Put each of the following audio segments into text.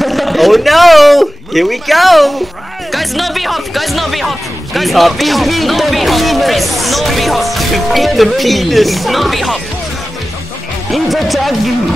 oh no! Here we go! Guys, no B-hop! Guys, no B-hop! Guys, no B-hop! No B-hop! Please, no B-hop! Eat the penis! No B-hop! In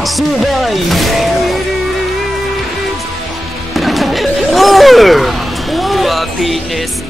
survive! Whoa! Whoa, penis!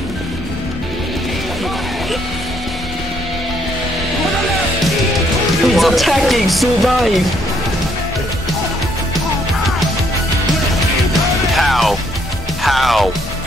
He's attacking, survive!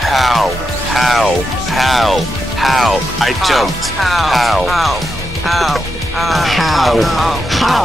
How? How? How? How? How? I jumped. How? How? How? How? How?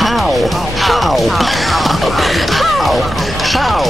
How? How? How?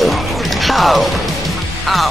How? How?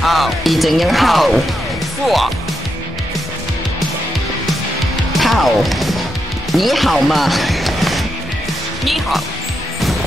How? 你怎样 how? 哇！ how? 你好吗？你好。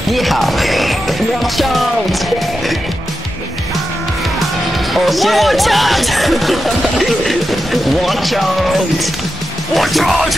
你好。Watch out! Oh! Watch out! Watch out! Watch out!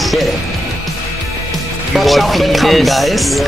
shit. You Watch out for come, guys.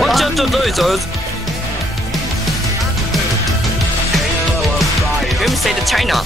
Watch out to losers. Grim say to China.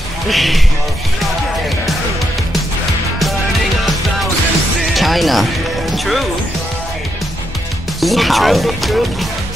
China. True. So true.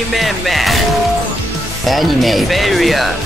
Anime man. Anime. Varia.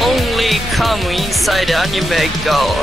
Only come inside anime girl.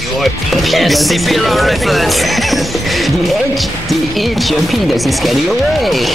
You are penis! Similar reference. The edge, the itch your penis is getting away.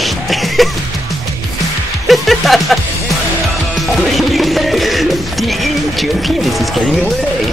the itch your penis is getting away.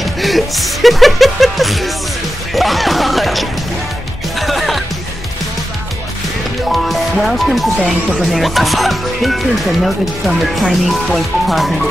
Welcome to Bank of America. This is a notice from the Chinese Voice Department.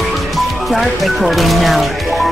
Start recording now.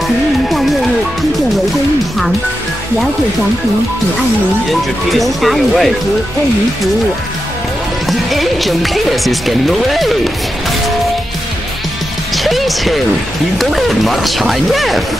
请您一项业务出现违规异常，了解详情请按零。 Ninja 由 penis is 法 getting 语 away. 客服为您服务。 Itch your penis is getting away. Chase him. You don't have much time left.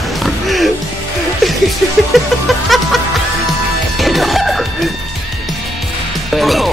Wait, wait, uh,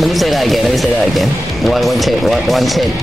Let me say that again. Let me say that again. One, one take. One, one take.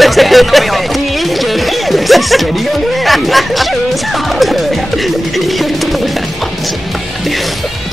Okay, no we hope. The injured penis is getting away. Chase harder. You don't have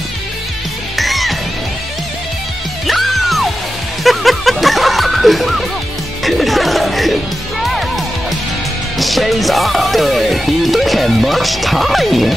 Chase after. You don't have much time.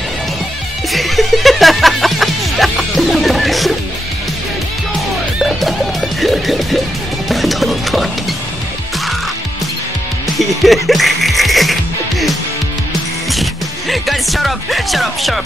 Don't fuck. Guys, shut up! Shut up! Shut up!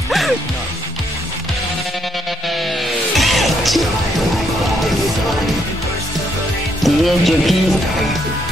The injured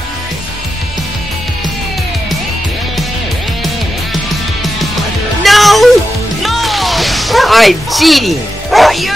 I'm cheating! Oh, you,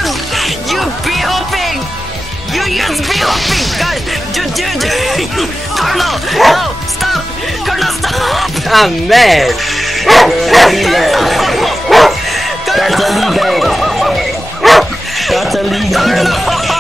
you be hopping! You use be hopping! Guys, do, do, do! Colonel, no! Stop! Colonel, stop! I'm mad! That's illegal. That's illegal. Colonel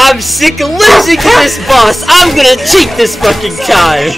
I'm sick of losing to this boss! I'm gonna cheat this fucking time!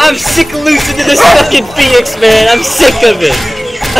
I'm sick of losing to this fucking Phoenix, man! I'm sick of it!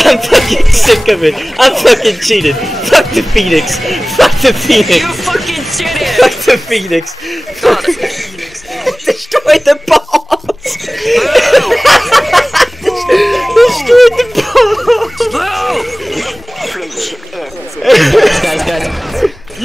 I'm fucking sick of it! I'm fucking cheated! Fuck the Phoenix! Fuck the You Phoenix! fucking cheated! Fuck the Phoenix! God. Destroy the balls!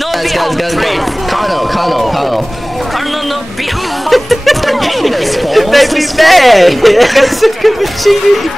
no, guys, guys, guys, guys. Kano, Kano, Kano. Kano, no, be They be mad! That's a good cheating!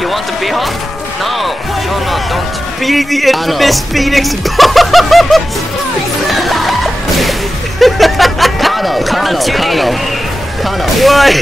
You want to be hot? No, no, no, don't. Beating the infamous Phoenix boss! Kano, Kano, Kano. Kano. What?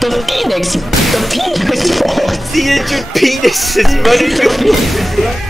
The Phoenix, The Phoenix boss. The injured penis is running through